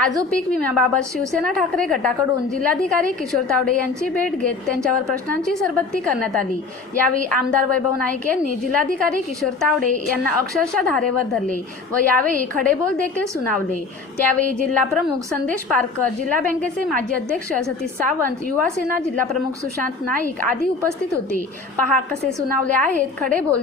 काजू पीक विम्याबाबत शिवसेना ठाकरे गटाकडून जिल्हाधिकारी किशोर तावडे यांची भेट घेत त्यांच्यावर प्रश्नांची सरबत्ती करण्यात आली. यावेळी आमदार वैभव नाईक यांनी जिल्हाधिकारी किशोर तावडे यांना अक्षरशः धारेवर धरले व यावेळी खडेबोल देखील सुनावले. त्यावेळी जिल्हा प्रमुख संदेश पारकर जिल्हा बँकेचे माजी अध्यक्ष सतीश सावंत युवा सेना जिल्हा प्रमुख सुशांत नाईक आदी उपस्थित होते. पहा कसे सुनावले आहेत खडेबोल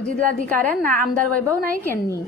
जिल्हाधिकाऱ्यांना आमदार वैभव नाईक यांनी.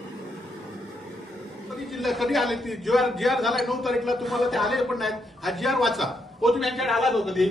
कधी जिल्हा कधी आले ते? जी आर जी आर झालाय नऊ तारीखला तुम्हाला ते आले पण नाहीत. हा जी आर वाचा. हो तुम्ही यांच्याकडे आलात हो कधी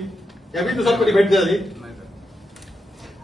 या वीस दिवसात कधी भेट झाली.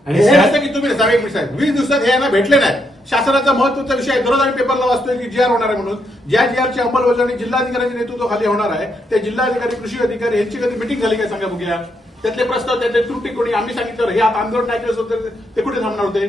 आणि हे असं की तुम्ही साहेब मिनिट साहेब वीस दिवसात हे यांना भेटले नाही शासनाचा महत्त्वाचा विषय आहे. दररोज आम्ही पेपरला वाचतोय की जी आर होणार आहे म्हणून. ज्या जी आरची अंमलबजावणी जिल्हाधिकाऱ्यांच्या नेतृत्वाखाली होणार आहे त्या जिल्हाधिकारी कृषी अधिकारी यांची कधी मिटिंग झाली काय सांगा बघूया. त्यातले प्रस्ताव त्यातले त्रुटी कोणी आम्ही सांगितलं हे आता आंदोलन नाही केलं ते कुठे थांबणार होते?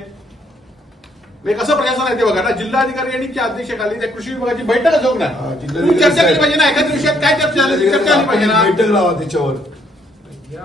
म्हणजे कसं प्रशासन आहे ते बघा ना जिल्हाधिकारी यांनी त्या अध्यक्षाखाली त्या कृषी विभागाची बैठकच होऊ ना चर्चा केली. पाहिजे ना एखाद्या विषयात काय चर्चा झाली चर्चा झाली पाहिजे ना. बैठक लावा त्याच्यावर.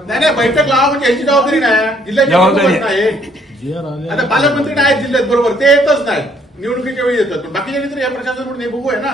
नाही नाही बैठक लावा म्हणजे ह्याची जबाबदारी नाही. जिल्ह्याची नाही आता पालकमंत्री आहेत जिल्ह्यात बरोबर ते येतच नाही निवडणुकीच्या वेळी येतात. पण बाकीच्या तर या प्रशासन म्हणून हे बघू आहे ना.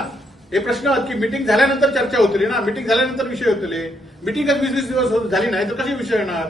हे प्रश्न आहेत की मिटिंग झाल्यानंतर चर्चा होतली ना. मिटिंग झाल्यानंतर विषय होतले. मिटिंगच वीस वीस दिवस झाली नाही तर कसे विषय येणार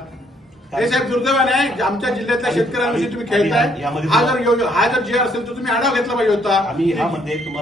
हे साहेब दुर्दैवाने आहे. आमच्या जिल्ह्यातल्या शेतकऱ्यांविषयी तुम्ही खेळताय हा जर योग्य- हा जर जी असेल तर तुम्ही आढावा घेतला पाहिजे होता.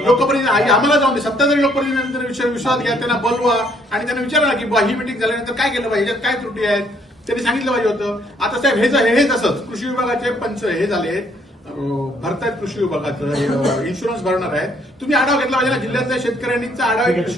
लोकप्रतिनिधी आम्हाला जाऊन सत्ताधारी लोकप्रतिनिधी विश्वास घ्या त्यांना बोलवा. आणि त्यांना विचारा की ही मिटिंग झाल्यानंतर काय केलं पाहिजे? याच्यात काय त्रुटी आहेत? त्यांनी सांगितलं पाहिजे होतं. आता साहेब हे हे तसंच कृषी विभागाचे पंच हे झाले. भरतायत कृषी विभागाचं हे, अं, इन्शुरन्स भरणार आहे तुम्ही आढावा घेतला पाहिजे ना जिल्ह्यातल्या शेतकऱ्यांचा आढावा घेतो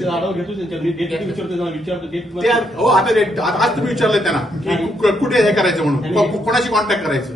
ते हो आता आता आज तुम्ही विचारलं त्यांना. की कु- कुठे हे करायचं म्हणून? को- को- कोणाशी कॉन्टॅक्ट करायचं?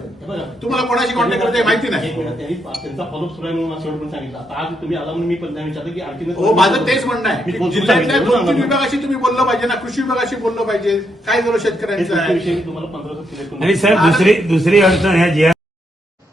तुम्हाला कोणाशी कॉन्टॅक्ट करायचं माहिती नाही. एक मिनिट, त्यांनी त्यांचा फॉलोअप सुरू आहे म्हणून मला सांगितलं. आता आज तुम्ही आला म्हणून मी पण त्यांना विचारलं की आणखी हो माझं तेच म्हणणं आहे. जिल्ह्यातल्या दोन तीन विभागाशी तुम्ही बोललं पाहिजे ना कृषी विभागाशी बोललं पाहिजे. काय झालं हे शेतकऱ्यांचं आहे? तुम्हाला पंधरा दिवसात clear करून आणि देतो. साहेब दुसरी दुसरी अडचण ह्या जी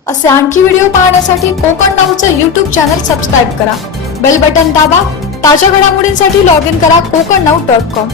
असे आणखी व्हिडिओ पाहण्यासाठी कोकण नऊचं यूट्यूब चॅनल सबस्क्राईब करा. बेल बटन दाबा. ताज्या घडामोडींसाठी लॉग इन करा कोकण नऊ डॉट कॉम